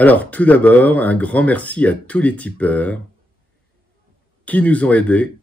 Alors, tout d'abord, un grand merci à tous les tipeurs qui nous ont aidés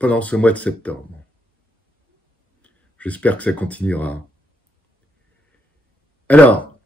pendant ce mois de septembre. J'espère que ça continuera. Alors,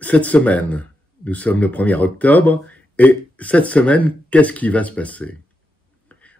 cette semaine, nous sommes le 1er octobre, et cette semaine, qu'est-ce qui va se passer?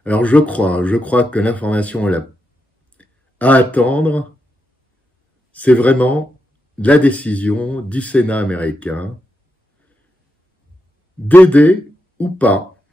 Alors je crois, je crois que l'information à attendre, c'est vraiment la décision du Sénat américain d'aider ou pas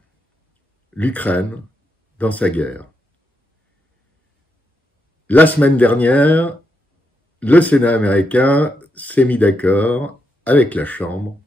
l'Ukraine dans sa guerre. La semaine dernière, le Sénat américain s'est mis d'accord avec la Chambre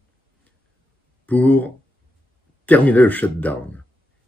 pour terminer le shutdown.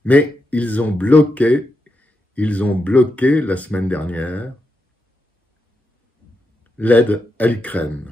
Mais ils ont bloqué, ils ont bloqué la semaine dernière l'aide à l'Ukraine.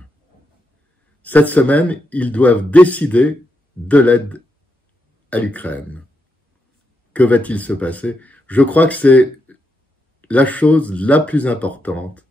Cette semaine, ils doivent décider de l'aide à l'Ukraine. Que va-t-il se passer? Je crois que c'est la chose la plus importante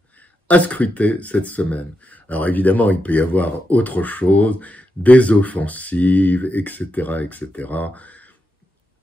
à scruter cette semaine. Alors évidemment, il peut y avoir autre chose, des offensives, etc., etc.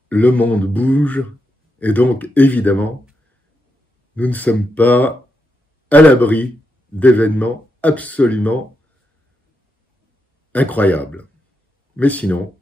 Le monde bouge, et donc évidemment, nous ne sommes pas à l'abri d'événements absolument incroyables. Mais sinon,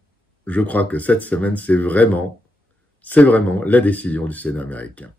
je crois que cette semaine, c'est vraiment, c'est vraiment la décision du Sénat américain.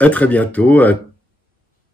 À très bientôt, à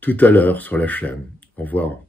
tout à l'heure sur la chaîne. Au revoir.